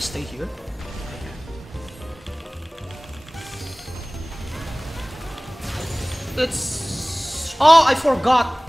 stay here? It's... Oh, I forgot!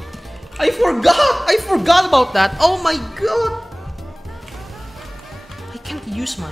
I forgot! I forgot about that! Oh my god! I can't use my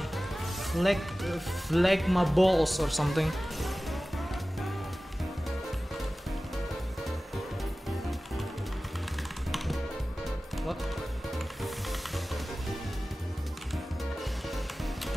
flag, uh, phlegma balls or something.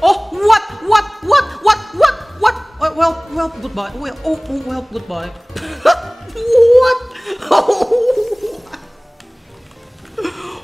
Oh, what? What? What? What? What? What? Uh, well, well, goodbye. Well, oh, oh well, goodbye. what?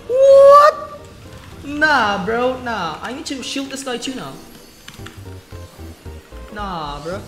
what? Nah, bro. Nah, I need to shield this guy too now. Nah, bro.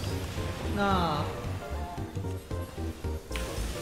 Nah.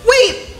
Wait!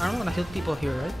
I don't wanna hit people here, right?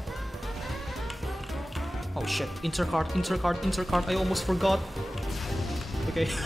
Oh shit, intercard, intercard, intercard, I almost forgot. Okay.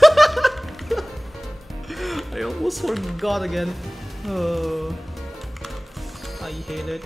I almost forgot again. Oh, I hate it.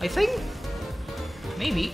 I think maybe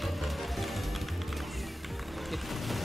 it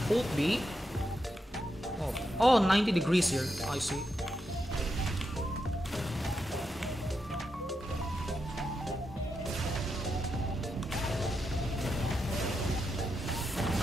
could be. Oh, oh 90 degrees here. I see.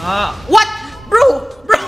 Ah, what? Bro, bro,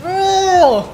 bro,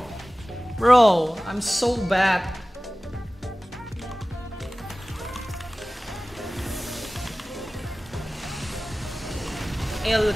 bro, I'm so bad. El.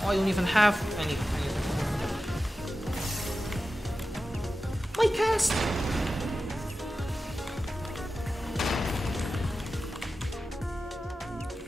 Oh, I don't even have any. My cast.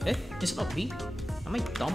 Eh? Is it not B? Am I dumb?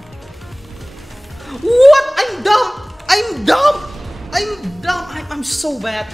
What? I'm dumb! I'm dumb! I'm dumb! I I'm so bad.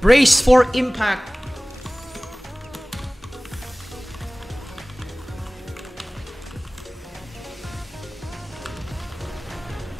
Brace for impact.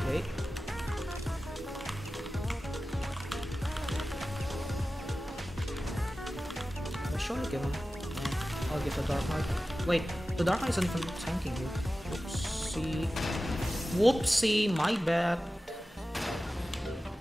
Okay. Surely give him. I'll get the Dark Knight. Wait, the Dark Knight isn't even tanking here. Whoopsie. Whoopsie, my bad.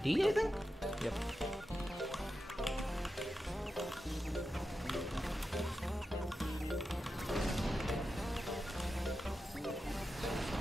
D, I think? Yep.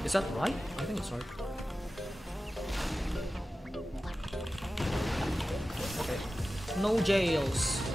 Is that right? I think it's right. Okay. No jails.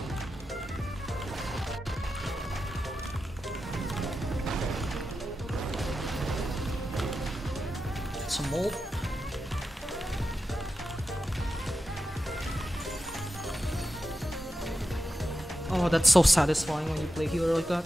Some more. Oh, that's so satisfying when you play hero like that.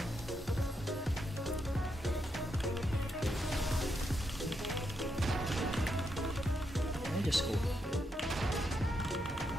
Can I just go here?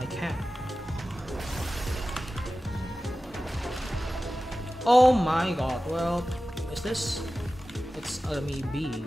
I can. Oh my god, well, is this? It's enemy B.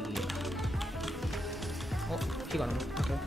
Got him. Okay.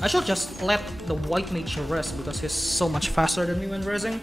I should just let the white mage rest because he's so much faster than me when resing.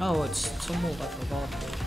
Oh, it's some move, I forgot.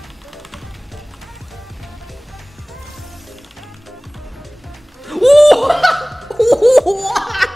What?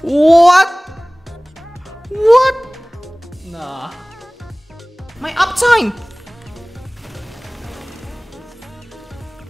What? What? Nah. My uptime!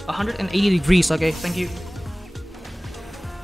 180 degrees, okay, thank you.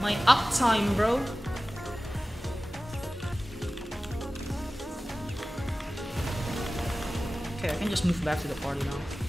My uptime, bro. Okay, I can just move back to the party now.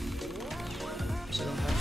I don't have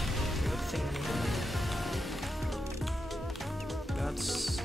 That's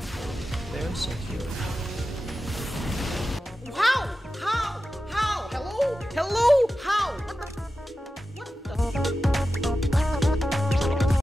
there, so here.